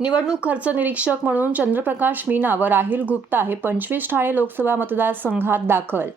निवडणूक खर्च निरीक्षक म्हणून चंद्रप्रकाश मीना व राहिल गुप्ता हे पंचवीस ठाणे लोकसभा मतदारसंघात दाखल.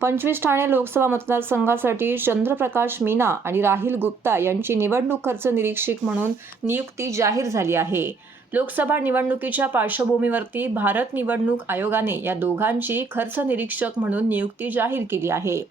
पंचवीस ठाणे लोकसभा मतदारसंघासाठी चंद्रप्रकाश मीना आणि राहिल गुप्ता यांची निवडणूक खर्च निरीक्षक म्हणून नियुक्ती जाहीर झाली आहे. लोकसभा निवडणुकीच्या पार्श्वभूमीवरती भारत निवडणूक आयोगाने या दोघांची खर्च निरीक्षक म्हणून नियुक्ती जाहीर केली आहे.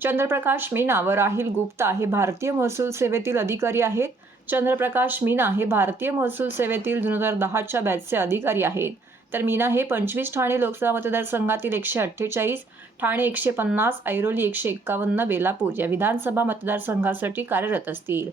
चंद्रप्रकाश मीना व राहिल गुप्ता हे भारतीय महसूल सेवेतील अधिकारी आहेत. चंद्रप्रकाश मीना हे भारतीय महसूल सेवेतील दोन हजार दहाच्या बॅचचे अधिकारी आहेत. तर मीना हे पंचवीस ठाणे लोकसभा मतदारसंघातील एकशे अठ्ठेचाळीस ठाणे एकशे पन्नास ऐरोली एकशे एक्कावन्न बेलापूर या विधानसभा मतदारसंघासाठी कार्यरत असतील.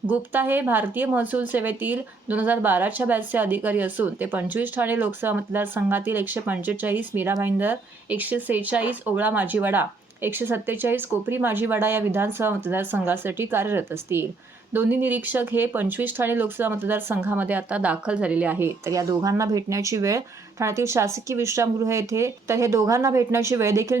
गुप्ता हे भारतीय महसूल सेवेतील दोन हजार बाराच्या बॅचचे अधिकारी असून ते पंचवीस ठाणे लोकसभा मतदारसंघातील एकशे पंचेचाळीस मीरा भाईंदर एकशे सेहेचाळीस ओवळा माजीवाडा एकशे सत्तेचाळीस कोपरी माजीवाडा या विधानसभा मतदारसंघासाठी कार्यरत असतील. दोन्ही निरीक्षक हे पंचवीस ठाणे लोकसभा मतदारसंघामध्ये आता दाखल झालेले आहेत तर या दोघांना भेटण्याची वेळ ठाण्यातील शासकीय विश्रामगृह येथे तर हे दोघांना भेटण्याची वेळ देखील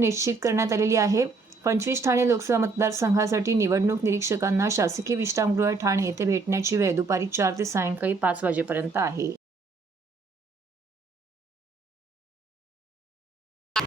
निश्चित करण्यात आलेली आहे. पंचवीस ठाणे लोकसभा मतदारसंघासाठी निवडणूक निरीक्षकांना शासकीय विश्रामगृह ठाणे येथे भेटण्याची वेळ दुपारी चार ते सायंकाळी पाच वाजेपर्यंत आहे.